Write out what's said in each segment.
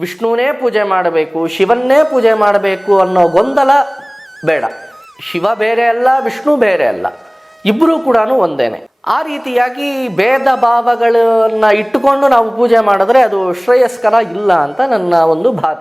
ವಿಷ್ಣುವನ್ನೇ ಪೂಜೆ ಮಾಡಬೇಕು ಶಿವನ್ನೇ ಪೂಜೆ ಮಾಡಬೇಕು ಅನ್ನೋ ಗೊಂದಲ ಬೇಡ. ಶಿವ ಬೇರೆ ಅಲ್ಲ ವಿಷ್ಣು ಬೇರೆ ಅಲ್ಲ. ಇಬ್ಬರೂ ಕೂಡ ಒಂದೇನೆ. ಆ ರೀತಿಯಾಗಿ ಭೇದ ಭಾವಗಳನ್ನ ಇಟ್ಟುಕೊಂಡು ನಾವು ಪೂಜೆ ಮಾಡಿದ್ರೆ ಅದು ಶ್ರೇಯಸ್ಕರ ಇಲ್ಲ ಅಂತ ನನ್ನ ಒಂದು ಭಾವ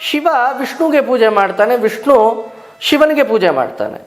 ಶಿವ ವಿಷ್ಣುಗೆ ಪೂಜೆ ಮಾಡ್ತಾನೆ ವಿಷ್ಣು ಶಿವನಿಗೆ ಪೂಜೆ ಮಾಡ್ತಾನೆ.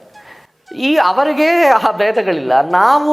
ಈ ಅವರಿಗೆ ಆ ಭೇದಗಳಿಲ್ಲ. ನಾವು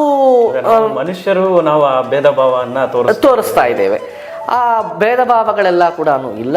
ಮನುಷ್ಯರು ನಾವು ಆ ಭೇದ ಭಾವವನ್ನು ತೋರಿಸ್ ತೋರಿಸ್ತಾ ಇದ್ದೇವೆ. ಆ ಭೇದ ಭಾವಗಳೆಲ್ಲ ಕೂಡ ಇಲ್ಲ.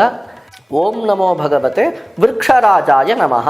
ಓಂ ನಮೋ ಭಗವತೆ ವೃಕ್ಷರಾಜಾಯ ನಮಃ.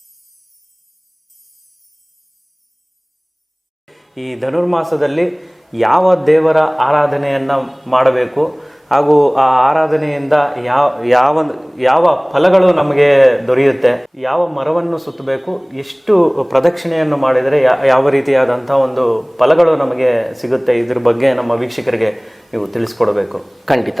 ಈ ಧನುರ್ಮಾಸದಲ್ಲಿ ಯಾವ ದೇವರ ಆರಾಧನೆಯನ್ನು ಮಾಡಬೇಕು? ಹಾಗೂ ಆ ಆರಾಧನೆಯಿಂದ ಯಾವ ಯಾವ ಯಾವ ಫಲಗಳು ನಮಗೆ ದೊರೆಯುತ್ತೆ, ಯಾವ ಮರವನ್ನು ಸುತ್ತಬೇಕು, ಎಷ್ಟು ಪ್ರದಕ್ಷಿಣೆಯನ್ನು ಮಾಡಿದರೆ ಯಾವ ರೀತಿಯಾದಂಥ ಒಂದು ಫಲಗಳು ನಮಗೆ ಸಿಗುತ್ತೆ ಇದ್ರ ಬಗ್ಗೆ ನಮ್ಮ ವೀಕ್ಷಕರಿಗೆ ನೀವು ತಿಳಿಸ್ಕೊಡಬೇಕು. ಖಂಡಿತ.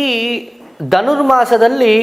ಈ ಧನುರ್ಮಾಸದಲ್ಲಿ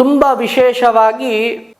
ತುಂಬ ವಿಶೇಷವಾಗಿ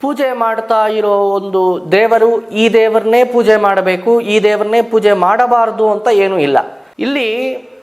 ಪೂಜೆ ಮಾಡ್ತಾ ಇರೋ ಒಂದು ದೇವರು ಈ ದೇವರನ್ನೇ ಪೂಜೆ ಮಾಡಬೇಕು, ಈ ದೇವರನ್ನೇ ಪೂಜೆ ಮಾಡಬಾರದು ಅಂತ ಏನೂ ಇಲ್ಲ. ಇಲ್ಲಿ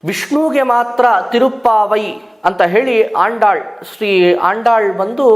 ವಿಷ್ಣುಗೆ ಮಾತ್ರ ತಿರುಪ್ಪಾವೈ ಅಂತ ಹೇಳಿ ಆಂಡಾಳ್, ಶ್ರೀ ಆಂಡಾಳ್ ಬಂದು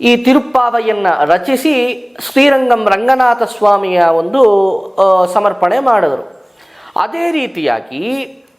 ಈ ತಿರುಪ್ಪಾವೈಯನ್ನ ರಚಿಸಿ ಶ್ರೀರಂಗಂ ರಂಗನಾಥ ಸ್ವಾಮಿಯ ಒಂದು ಸಮರ್ಪಣೆ ಮಾಡಿದರು. ಅದೇ ರೀತಿಯಾಗಿ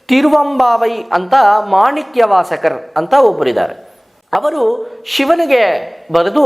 ತಿರುವಂಬಾವೈ ಅಂತ ಮಾಣಿಕ್ಯವಾಸಕರ್ ಅಂತ ಒಬ್ಬರಿದ್ದಾರೆ. ಅವರು ಶಿವನಿಗೆ ಬರೆದು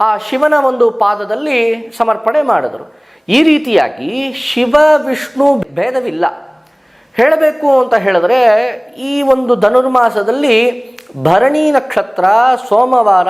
ಆ ಶಿವನ ಒಂದು ಪಾದದಲ್ಲಿ ಸಮರ್ಪಣೆ ಮಾಡಿದರು. ಈ ರೀತಿಯಾಗಿ ಶಿವ, ವಿಷ್ಣು ಭೇದವಿಲ್ಲ. ಹೇಳಬೇಕು ಅಂತ ಹೇಳಿದ್ರೆ, ಈ ಒಂದು ಧನುರ್ಮಾಸದಲ್ಲಿ ಭರಣಿ ನಕ್ಷತ್ರ ಸೋಮವಾರ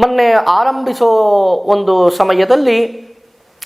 ಮೊನ್ನೆ ಆರಂಭಿಸೋ ಒಂದು ಸಮಯದಲ್ಲಿ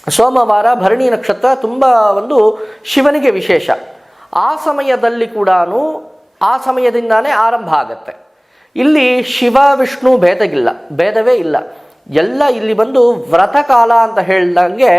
ಸೋಮವಾರ ಭರಣಿ ನಕ್ಷತ್ರ ತುಂಬ ಒಂದು ಶಿವನಿಗೆ ವಿಶೇಷ. ಆ ಸಮಯದಲ್ಲಿ ಕೂಡ ಆ ಸಮಯದಿಂದಾನೇ ಆರಂಭ ಆಗತ್ತೆ. ಇಲ್ಲಿ ಶಿವ, ವಿಷ್ಣು ಭೇದಗಿಲ್ಲ, ಭೇದವೇ ಇಲ್ಲ. ಎಲ್ಲ ಇಲ್ಲಿ ಬಂದು ವ್ರತಕಾಲ ಅಂತ ಹೇಳ್ದಂಗೆ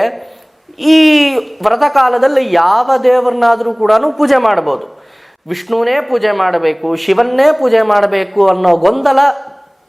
ಈ ವ್ರತ ಕಾಲದಲ್ಲಿ ಯಾವ ದೇವರನ್ನಾದರೂ ಕೂಡ ಪೂಜೆ ಮಾಡ್ಬೋದು ವಿಷ್ಣುವೇ ಪೂಜೆ ಮಾಡಬೇಕು, ಶಿವನ್ನೇ ಪೂಜೆ ಮಾಡಬೇಕು ಅನ್ನೋ ಗೊಂದಲ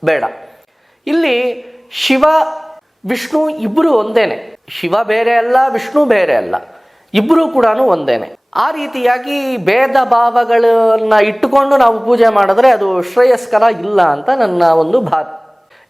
ಬೇಡ. ಇಲ್ಲಿ ಶಿವ, ವಿಷ್ಣು ಇಬ್ಬರು ಒಂದೇನೆ. ಶಿವ ಬೇರೆ ಅಲ್ಲ, ವಿಷ್ಣು ಬೇರೆ ಅಲ್ಲ. ಇಬ್ಬರೂ ಕೂಡ ಒಂದೇನೆ. ಆ ರೀತಿಯಾಗಿ ಭೇದ ಭಾವಗಳನ್ನ ಇಟ್ಟುಕೊಂಡು ನಾವು ಪೂಜೆ ಮಾಡಿದ್ರೆ ಅದು ಶ್ರೇಯಸ್ಕರ ಇಲ್ಲ ಅಂತ ನನ್ನ ಒಂದು ಭಾವ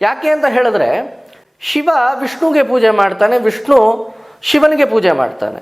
ಯಾಕೆ ಅಂತ ಹೇಳಿದ್ರೆ, ಶಿವ ವಿಷ್ಣುಗೆ ಪೂಜೆ ಮಾಡ್ತಾನೆ, ವಿಷ್ಣು ಶಿವನಿಗೆ ಪೂಜೆ ಮಾಡ್ತಾನೆ.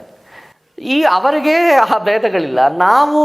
ಈ ಅವರಿಗೆ ಆ ಭೇದಗಳಿಲ್ಲ. ನಾವು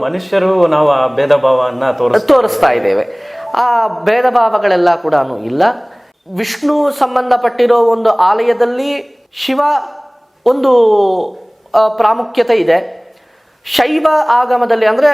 ಮನುಷ್ಯರು ನಾವು ಆ ಭೇದ ಭಾವವನ್ನು ತೋರಿಸ್ ತೋರಿಸ್ತಾ ಇದ್ದೇವೆ. ಆ ಭೇದ ಭಾವಗಳೆಲ್ಲ ಕೂಡ ಇಲ್ಲ. ವಿಷ್ಣು ಸಂಬಂಧಪಟ್ಟಿರೋ ಒಂದು ಆಲಯದಲ್ಲಿ ಶಿವ ಒಂದು ಪ್ರಾಮುಖ್ಯತೆ ಇದೆ. ಶೈವ ಆಗಮದಲ್ಲಿ ಅಂದರೆ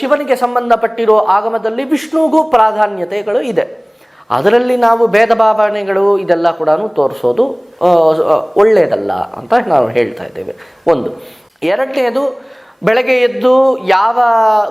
ಶಿವನಿಗೆ ಸಂಬಂಧಪಟ್ಟಿರೋ ಆಗಮದಲ್ಲಿ ವಿಷ್ಣುಗೂ ಪ್ರಾಧಾನ್ಯತೆಗಳು ಇದೆ. ಅದರಲ್ಲಿ ನಾವು ಭೇದ ಭಾವನೆಗಳು ಇದೆಲ್ಲ ಕೂಡ ತೋರಿಸೋದು ಒಳ್ಳೆಯದಲ್ಲ ಅಂತ ನಾವು ಹೇಳ್ತಾ ಇದ್ದೇವೆ. ಒಂದು. ಎರಡನೇದು, ಬೆಳಗ್ಗೆ ಎದ್ದು ಯಾವ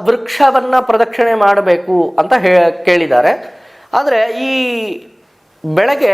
ವೃಕ್ಷವನ್ನು ಪ್ರದಕ್ಷಿಣೆ ಮಾಡಬೇಕು ಅಂತ ಹೇ, ಕೇಳಿದ್ದಾರೆ. ಆದರೆ ಈ ಬೆಳಗ್ಗೆ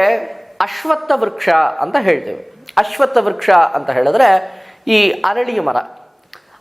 ಅಶ್ವತ್ಥ ವೃಕ್ಷ ಅಂತ ಹೇಳ್ತೇವೆ. ಅಶ್ವತ್ಥ ವೃಕ್ಷ ಅಂತ ಹೇಳಿದ್ರೆ ಈ ಅರಳಿ ಮರ.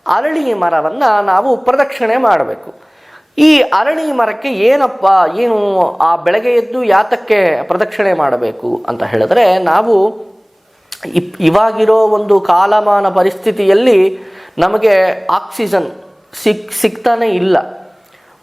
ಅರಳಿ ಮರವನ್ನು ನಾವು ಪ್ರದಕ್ಷಿಣೆ ಮಾಡಬೇಕು. ಈ ಅರಳಿ ಮರಕ್ಕೆ ಏನಪ್ಪ, ಏನು ಆ ಬೆಳಗ್ಗೆ ಎದ್ದು ಯಾತಕ್ಕೆ ಪ್ರದಕ್ಷಿಣೆ ಮಾಡಬೇಕು ಅಂತ ಹೇಳಿದ್ರೆ ನಾವು ಇಪ್ ಇವಾಗಿರೋ ಒಂದು ಕಾಲಮಾನ ಪರಿಸ್ಥಿತಿಯಲ್ಲಿ ನಮಗೆ ಆಕ್ಸಿಜನ್ ಸಿಕ್, ಸಿಗ್ತಾನೆ ಇಲ್ಲ.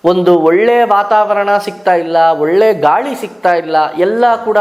ಒಂದು ಒಳ್ಳೆಯ ವಾತಾವರಣ ಸಿಗ್ತಾ ಇಲ್ಲ, ಒಳ್ಳೆ ಗಾಳಿ ಸಿಗ್ತಾ ಇಲ್ಲ, ಎಲ್ಲ ಕೂಡ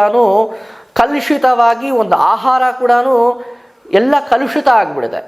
ಕಲುಷಿತವಾಗಿ ಒಂದು ಆಹಾರ ಕೂಡ ಎಲ್ಲ ಕಲುಷಿತ ಆಗಿಬಿಡಿದೆ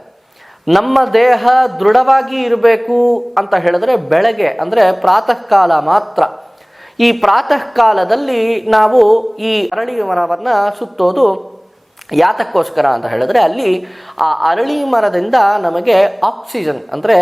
ನಮ್ಮ ದೇಹ ದೃಢವಾಗಿ ಇರಬೇಕು ಅಂತ ಹೇಳಿದ್ರೆ ಬೆಳಗ್ಗೆ, ಅಂದರೆ ಪ್ರಾತಃ ಕಾಲ ಮಾತ್ರ. ಈ ಪ್ರಾತಃ ಕಾಲದಲ್ಲಿ ನಾವು ಈ ಅರಳಿ ಮರವನ್ನು ಸುತ್ತೋದು ಯಾತಕ್ಕೋಸ್ಕರ ಅಂತ ಹೇಳಿದ್ರೆ ಅಲ್ಲಿ ಆ ಅರಳಿ ಮರದಿಂದ ನಮಗೆ ಆಕ್ಸಿಜನ್ ಅಂದರೆ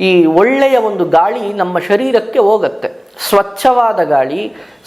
ಈ ಒಳ್ಳೆಯ ಒಂದು ಗಾಳಿ ನಮ್ಮ ಶರೀರಕ್ಕೆ ಹೋಗುತ್ತೆ. ಸ್ವಚ್ಛವಾದ ಗಾಳಿ,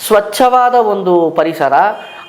ಸ್ವಚ್ಛವಾದ ಒಂದು ಪರಿಸರ,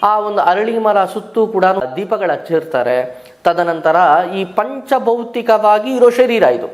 ಆ ಒಂದು ಅರಳಿ ಮರ ಸುತ್ತೂ ಕೂಡ ದೀಪಗಳು ಹಚ್ಚಿರ್ತಾರೆ. ತದನಂತರ ಈ ಪಂಚಭೌತಿಕವಾಗಿ ಇರೋ ಶರೀರ ಇದು.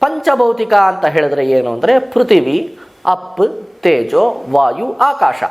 ಪಂಚಭೌತಿಕ ಅಂತ ಹೇಳಿದ್ರೆ ಏನು ಅಂದರೆ ಪೃಥಿವಿ, ಅಪ್, ತೇಜೋ, ವಾಯು, ಆಕಾಶ.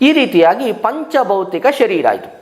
ಈ ರೀತಿಯಾಗಿ ಪಂಚಭೌತಿಕ ಶರೀರ ಇದು.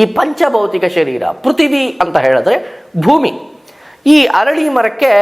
ಈ ಪಂಚಭೌತಿಕ ಶರೀರ, ಪೃಥಿವಿ ಅಂತ ಹೇಳಿದ್ರೆ ಭೂಮಿ. ಈ ಅರಳಿ ಮರಕ್ಕೆ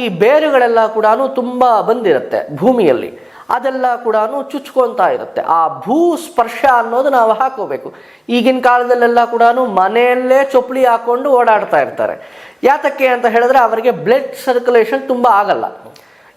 ಈ ಬೇರುಗಳೆಲ್ಲ ಕೂಡ ತುಂಬ ಬಂದಿರುತ್ತೆ ಭೂಮಿಯಲ್ಲಿ. ಅದೆಲ್ಲ ಕೂಡ ಚುಚ್ಕೊತಾ ಇರುತ್ತೆ. ಆ ಭೂ ಸ್ಪರ್ಶ ಅನ್ನೋದು ನಾವು ಹಾಕೋಬೇಕು. ಈಗಿನ ಕಾಲದಲ್ಲೆಲ್ಲ ಕೂಡ ಮನೆಯಲ್ಲೇ ಚೊಪ್ಪಲಿ ಹಾಕೊಂಡು ಓಡಾಡ್ತಾ ಇರ್ತಾರೆ. ಯಾತಕ್ಕೆ ಅಂತ ಹೇಳಿದ್ರೆ ಅವರಿಗೆ ಬ್ಲಡ್ ಸರ್ಕ್ಯುಲೇಷನ್ ತುಂಬ ಆಗಲ್ಲ.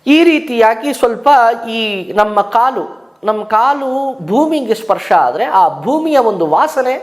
ಈ ರೀತಿಯಾಗಿ ಸ್ವಲ್ಪ ಈ ನಮ್ಮ ಕಾಲು ನಮ್ಮ ಕಾಲು ಭೂಮಿಗೆ ಸ್ಪರ್ಶ ಆದರೆ ಆ ಭೂಮಿಯ ಒಂದು ವಾಸನೆ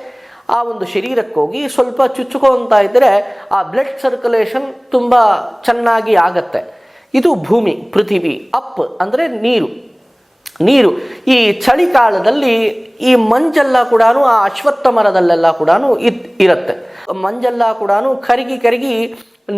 ಆ ಒಂದು ಶರೀರಕ್ಕೋಗಿ ಸ್ವಲ್ಪ ಚುಚ್ಚುಕೊಂತ ಇದ್ದರೆ ಆ ಬ್ಲಡ್ ಸರ್ಕ್ಯುಲೇಷನ್ ತುಂಬ ಚೆನ್ನಾಗಿ ಆಗತ್ತೆ. ಇದು ಭೂಮಿ, ಪೃಥಿವಿ, ಅಪ್ ಅಂದರೆ ನೀರು. ನೀರು. ಈ ಚಳಿಗಾಲದಲ್ಲಿ ಈ ಮಂಜೆಲ್ಲ ಕೂಡ ಆ ಅಶ್ವತ್ಥ ಮರದಲ್ಲೆಲ್ಲ ಕೂಡ ಇರುತ್ತೆ. ಮಂಜೆಲ್ಲ ಕೂಡ ಕರಗಿ ಕರಗಿ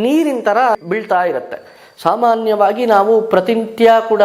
ನೀರಿನ ಥರ ಬೀಳ್ತಾ ಇರುತ್ತೆ. ಸಾಮಾನ್ಯವಾಗಿ ನಾವು ಪ್ರತಿನಿತ್ಯ ಕೂಡ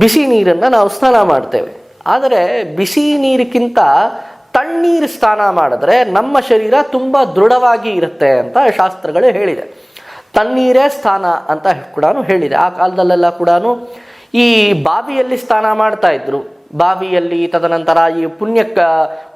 ಬಿಸಿ ನೀರನ್ನು ನಾವು ಸ್ನಾನ ಮಾಡ್ತೇವೆ. ಆದರೆ ಬಿಸಿ ನೀರಿಗಿಂತ ತಣ್ಣೀರು ಸ್ನಾನ ಮಾಡಿದ್ರೆ ನಮ್ಮ ಶರೀರ ತುಂಬ ದೃಢವಾಗಿ ಇರುತ್ತೆ ಅಂತ ಶಾಸ್ತ್ರಗಳು ಹೇಳಿದೆ. ತಣ್ಣೀರೇ ಸ್ನಾನ ಅಂತ ಕೂಡ ಹೇಳಿದೆ. ಆ ಕಾಲದಲ್ಲೆಲ್ಲ ಕೂಡ ಈ ಬಾವಿಯಲ್ಲಿ ಸ್ನಾನ ಮಾಡ್ತಾ ಇದ್ರು. ಬಾವಿಯಲ್ಲಿ ತದನಂತರ ಈ ಪುಣ್ಯ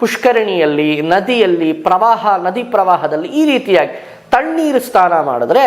ಪುಷ್ಕರಣಿಯಲ್ಲಿ, ನದಿಯಲ್ಲಿ, ಪ್ರವಾಹ, ನದಿ ಪ್ರವಾಹದಲ್ಲಿ ಈ ರೀತಿಯಾಗಿ ತಣ್ಣೀರು ಸ್ನಾನ ಮಾಡಿದ್ರೆ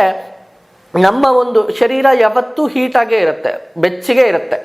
ನಮ್ಮ ಒಂದು ಶರೀರ ಯಾವತ್ತೂ ಹೀಟಾಗೇ ಇರುತ್ತೆ, ಬೆಚ್ಚಗೆ ಇರುತ್ತೆ.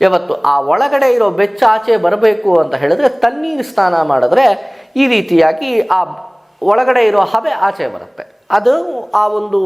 ಯಾವತ್ತು ಆ ಒಳಗಡೆ ಇರೋ ಬೆಚ್ಚ ಆಚೆ ಬರಬೇಕು ಅಂತ ಹೇಳಿದ್ರೆ ತಣ್ಣೀರು ಸ್ನಾನ ಮಾಡಿದ್ರೆ ಈ ರೀತಿಯಾಗಿ ಆ ಒಳಗಡೆ ಇರೋ ಹಬೆ ಆಚೆ ಬರುತ್ತೆ. ಅದು ಆ ಒಂದು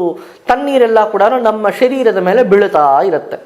ತಣ್ಣೀರೆಲ್ಲ ಕೂಡ ನಮ್ಮ ಶರೀರದ ಮೇಲೆ ಬೀಳ್ತಾ ಇರುತ್ತೆ.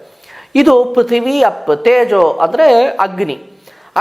ಇದು ಪೃಥ್ವಿ ಅಪ್ ತೇಜೋ ಅಂದರೆ ಅಗ್ನಿ.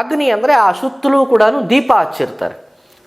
ಅಗ್ನಿ ಅಂದರೆ ಆ ಸುತ್ತಲೂ ಕೂಡ ದೀಪ ಹಚ್ಚಿರ್ತಾರೆ.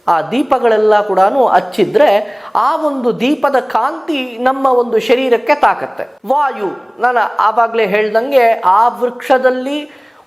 ಆ ದೀಪಗಳೆಲ್ಲ ಕೂಡ ಹಚ್ಚಿದ್ರೆ ಆ ಒಂದು ದೀಪದ ಕಾಂತಿ ನಮ್ಮ ಒಂದು ಶರೀರಕ್ಕೆ ತಾಕತ್ತೆ. ವಾಯು, ನಾನು ಆವಾಗಲೇ ಹೇಳ್ದಂಗೆ ಆ ವೃಕ್ಷದಲ್ಲಿ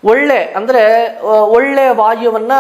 ಒಳ್ಳೆ, ಅಂದರೆ ಒಳ್ಳೆ ವಾಯುವನ್ನ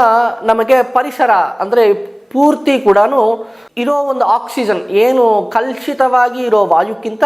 ನಮಗೆ ಪರಿಸರ, ಅಂದರೆ, ಪೂರ್ತಿ ಕೂಡ ಇರೋ ಒಂದು ಆಕ್ಸಿಜನ್, ಏನು ಕಲುಷಿತವಾಗಿ ಇರೋ ವಾಯುಕ್ಕಿಂತ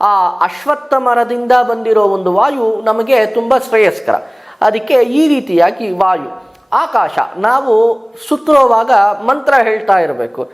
ಆ ಅಶ್ವತ್ಥ ಮರದಿಂದ ಬಂದಿರೋ ಒಂದು ವಾಯು ನಮಗೆ ತುಂಬ ಶ್ರೇಯಸ್ಕರ. ಅದಕ್ಕೆ ಈ ರೀತಿಯಾಗಿ ವಾಯು. ಆಕಾಶ. ನಾವು ಸುತ್ತುವಾಗ ಮಂತ್ರ ಹೇಳ್ತಾ ಇರಬೇಕು.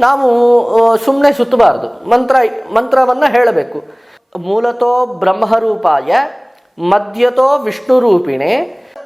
ನಾವು ಸುಮ್ಮನೆ ಸುತ್ತಬಾರ್ದು. ಮಂತ್ರ, ಮಂತ್ರವನ್ನು ಹೇಳಬೇಕು. ಮೂಲತೋ ಬ್ರಹ್ಮರೂಪಾಯ, ಮಧ್ಯತೋ ವಿಷ್ಣುರೂಪಿಣೆ,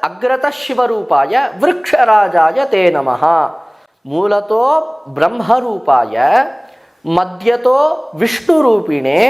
ಅಗ್ರತ ಶಿವರೂಪಾಯ, ವೃಕ್ಷರಾಜಾಯ ತೇ ನಮಃ. ಮೂಲತೋ ಬ್ರಹ್ಮರೂಪಾಯ, ಮಧ್ಯತೋ ವಿಷ್ಣುರೂಪಿಣೆ,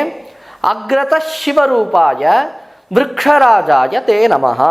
ಅಗ್ರತ ಶಿವರೂಪಾಯ, ವೃಕ್ಷರಾಜಾಯ ತೇ ನಮಃ.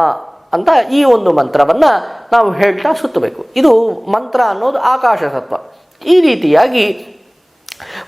ಅಂತ ಈ ಒಂದು ಮಂತ್ರವನ್ನು ನಾವು ಹೇಳ್ತಾ ಸುತ್ತಬೇಕು. ಇದು ಮಂತ್ರ ಅನ್ನೋದು ಆಕಾಶ ತತ್ವ. ಈ ರೀತಿಯಾಗಿ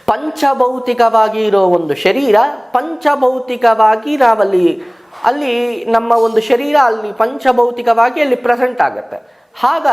ಪಂಚಭೌತಿಕವಾಗಿ ಇರೋ ಒಂದು ಶರೀರ ಪಂಚಭೌತಿಕವಾಗಿ ನಾವಲ್ಲಿ, ಅಲ್ಲಿ ನಮ್ಮ ಒಂದು ಶರೀರ ಅಲ್ಲಿ ಪಂಚಭೌತಿಕವಾಗಿ ಅಲ್ಲಿ ಪ್ರೆಸೆಂಟ್ ಆಗುತ್ತೆ. ಆಗ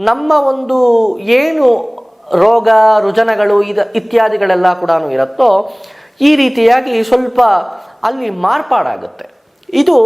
ನಮ್ಮ ಒಂದು ಏನು ರೋಗ, ರುಜನಗಳು ಇದ, ಇತ್ಯಾದಿಗಳೆಲ್ಲ ಕೂಡ ಇರುತ್ತೋ, ಈ ರೀತಿಯಾಗಿ ಸ್ವಲ್ಪ ಅಲ್ಲಿ ಮಾರ್ಪಾಡಾಗುತ್ತೆ. ಇದು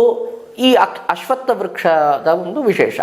ಈ ಅಶ್ವತ್ಥ ವೃಕ್ಷದ ಒಂದು ವಿಶೇಷ.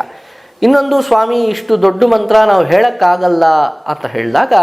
ಇನ್ನೊಂದು, ಸ್ವಾಮಿ, ಇಷ್ಟು ದೊಡ್ಡ ಮಂತ್ರ ನಾವು ಹೇಳಕ್ಕಾಗಲ್ಲ ಅಂತ ಹೇಳಿದಾಗ,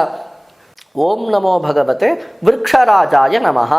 ಓಂ ನಮೋ ಭಗವತೆ ವೃಕ್ಷರಾಜಾಯ ನಮಃ.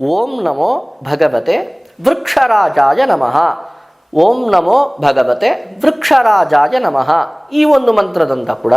ಓಂ ನಮೋ ಭಗವತೆ ವೃಕ್ಷರಾಜಾಯ ನಮಃ. ಓಂ ನಮೋ ಭಗವತೆ ವೃಕ್ಷರಾಜಾಯ ನಮಃ. ಈ ಒಂದು ಮಂತ್ರದಂತ ಕೂಡ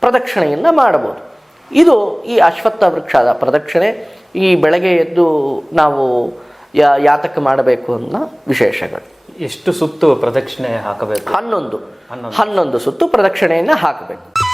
ಪ್ರದಕ್ಷಿಣೆಯನ್ನು ಮಾಡಬಹುದು. ಇದು ಈ ಅಶ್ವತ್ಥ ವೃಕ್ಷದ ಪ್ರದಕ್ಷಿಣೆ. ಈ ಬೆಳಗ್ಗೆ ಎದ್ದು ನಾವು ಯಾ ಯಾತಕ್ಕೆ ಮಾಡಬೇಕು ಅನ್ನೋ ವಿಶೇಷಗಳು. ಎಷ್ಟು ಸುತ್ತು ಪ್ರದಕ್ಷಿಣೆ ಹಾಕಬೇಕು? ಹನ್ನೊಂದು. ಹನ್ನೊಂದು. ಹನ್ನೊಂದು ಸುತ್ತು ಪ್ರದಕ್ಷಿಣೆಯನ್ನು ಹಾಕಬೇಕು.